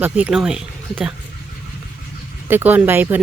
บักพริกน้อยนะจ้ะแต่ก่อนใบเพิ่น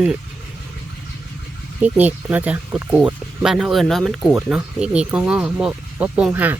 งิกงิกเนาะจ้ะกูดกูดบ้านเฮาเอิ้นว่ามันกูดเนาะงิกงิกงองอๆบ่บ่โป่งหัก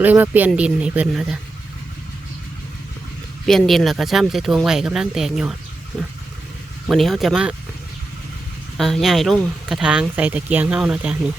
เลยมาเปลี่ยนดินให้เพิ่นเนาะจ้ะเปลี่ยนดินแล้วก็ช่ำใส่ทวงไว้กำลังแตกยอดวันนี้เขาจะมาเอ่อย่ายลงกระถางใส่ตะเกียงเฮาเนาะจ้ะนี่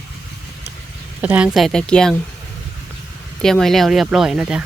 กระถางใส่ตะเกียง เตรียมไว้แล้วเรียบร้อยเนาะจ้ะ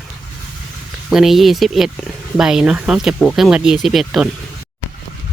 มื่อนี้ยี่สิบเอ็ดใบเนาะเราจะปลูกขึ้นกับยี่สิบเอ็ดต้น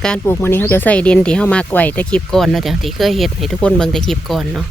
การปลูกมื่อนี้เขาจะใส่ดินที่เขามากไว้ต่คลิปก่อนนะจ้ะที่เคยเห็ดให้ทุกคนเบิ่งต่คลิปก่อนเนาะ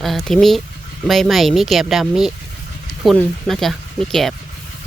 เอ่อที่มีใบใหม่มีแกบดำมีพุ่นนะจ้ะมีแกบ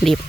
ดิบ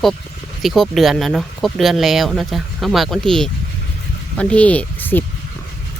ครบสิครบเดือนแล้วเนาะครบเดือนแล้วนะจ้ะเขามาวันที่วันที่สิบ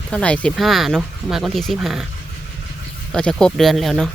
เท่าไหร่สิบห้าเนาะมาวันที่สิบห้าก็จะครบเดือนแล้วเนาะ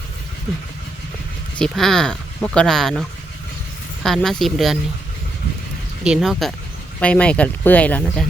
สิบห้า มกราเนาะผ่านมาสิบเดือนนี่ดินเท่ากับใบไม้กับเปื่อยแล้วนะจ๊ะ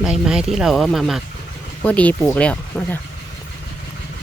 ใบไม้ที่เราเอามาหมักก็ดีปลูกแล้วนะจ๊ะ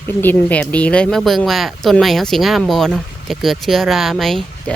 เป็นดินแบบดีเลยเมื่อเบิ่งว่าต้นไม้เขาสีงามบอเนาะจะเกิดเชื้อราไหมจะ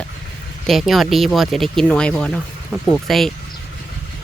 แตกยอดดีบอจะได้กินหน่อยบอเนาะมาปลูกใส่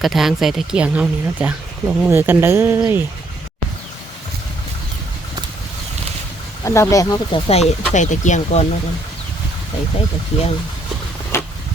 กระถางใส่ตะเกียงเขานี่นะจ๊ะลงมือกันเลยอันดับแรกเขาก็จะใส่ใส่ตะเกียงก่อนนะจ๊ะ ใส่ใส่ตะเกียง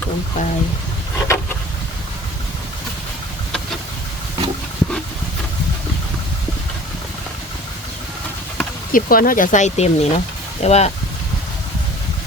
ลงไปคลิปก่อนเขาจะใส่เต็มนี่เนาะแต่ว่า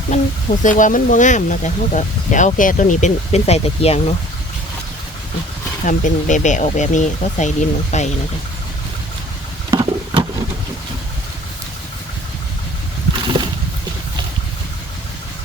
มันรู้สึกว่ามันบ่งามเนาะจ๊ะเขาก็จะเอาแค่ตัวนี้เป็นเป็นใส่ตะเกียงเนาะทำเป็นแบะๆออกแบบนี้ก็ใส่ดินลงไปนะจ๊ะ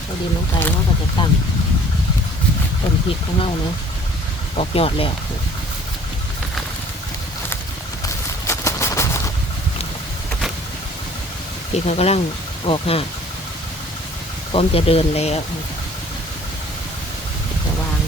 เอา ดินลงไปแล้วก็จะตั้งต้นพริกของเราเนาะออกยอดแล้วพริกเขากำลังออกห่าพร้อมจะเดินแล้วจะวาง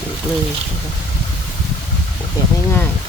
ปลูกเลยปลูกแบบง่ายๆ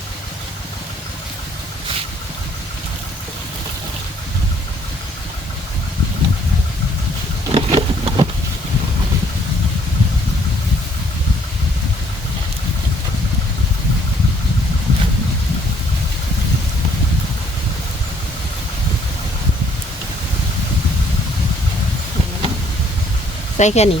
ส่แค่นี้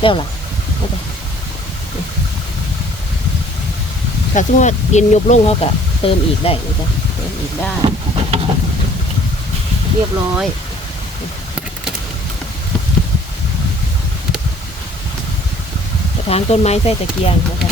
แล้วล่ะเอาไปถ้าสมมติว่าดินยุบลงเขาก็เติมอีกได้นะจ๊ะเติมอีกได้ เรียบร้อยกระถางต้นไม้ใส่ตะเกียงนะจ๊ะ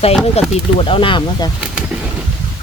ใส่เพื่อกระสีดูดเอาน้ำนะจ๊ะ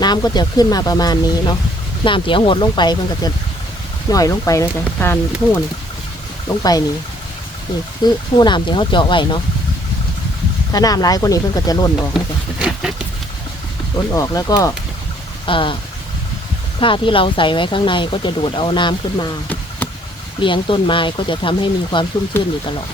น้ำก็จะขึ้นมาประมาณนี้เนาะน้ำเสียหดลงไปเพื่อก็จะหน่อยลงไปนะจ๊ะทานหูน ลงไปนี่นี่คือผู้น้ำที่เขาเจาะไว้เนาะถ้าน้ำร้ายกว่านี้เพิ่นก็จะล่นออกล่นออกแล้วก็ผ้าที่เราใส่ไว้ข้างในก็จะดูดเอาน้ำขึ้นมา เลี้ยงต้นไม้ก็จะทำให้มีความชุ่มชื่นอยู่ตลอด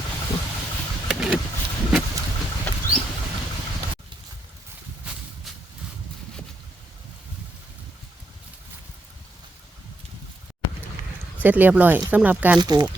เสร็จเรียบร้อยสำหรับการปลูก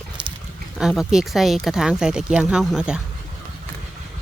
บักพริกใส่กระถางใส่ตะเกียงเฮ้าเนาะจ้ะ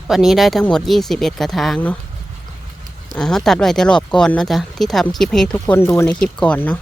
วันนี้ได้ทั้งหมดยี่สิบเอ็ดกระถางเนาะเขาตัดไว้แต่รอบก่อนเนาะจ้ะที่ทำคลิปให้ทุกคนดูในคลิปก่อนเนาะ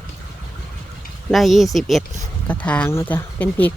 ได้ยี่สิบเอ็ดกระถางเนาะจ้ะเป็นพริก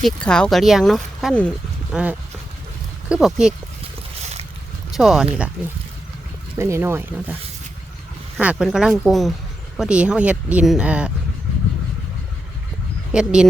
พริกขาวกระเลียงเนาะท่านคือบอกพริกช่อนี่แหละนี่ไม่น้อยเนาะจ้ะหากเป็นกำลังปรุงพอดีเขาเฮ็ดดินเฮ็ดดิน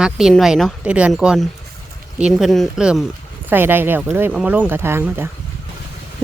มักดินไว้เนาะแต่เดือนก่อน ดินเพิ่นเริ่มใส่ได้แล้วก็เลยเอามาลงกระถางเนาะจ้ะ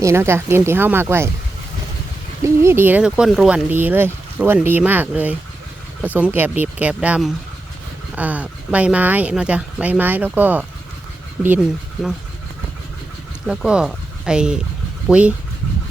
นี่เนาะจ้ะดินที่เฮามักไว้ดีดีเลยทุกคนร่วนดีเลย ร่วนดีมากเลย ผสมแกบดิบแกบดำอ่าใบไม้เนาะจ้ะใบไม้แล้วก็ดินเนาะแล้วก็ไอ้ปุ๋ย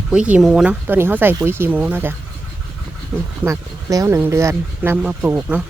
ปุ๋ยขี้หมูเนาะตัวนี้เขาใส่ปุ๋ยขี้หมูเนาะจ้ะหมักแล้วหนึ่งเดือนนำมาปลูกเนาะ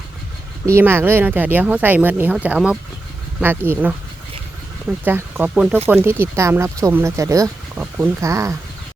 ดีมากเลยเนาะจ้ะเดี๋ยวเขาใส่เมือดนี่เขาจะเอามาหมักอีกเนาะนะจ๊ะขอบคุณทุกคนที่ติดตามรับชมนะจ๊ะเด้อขอบคุณค่ะ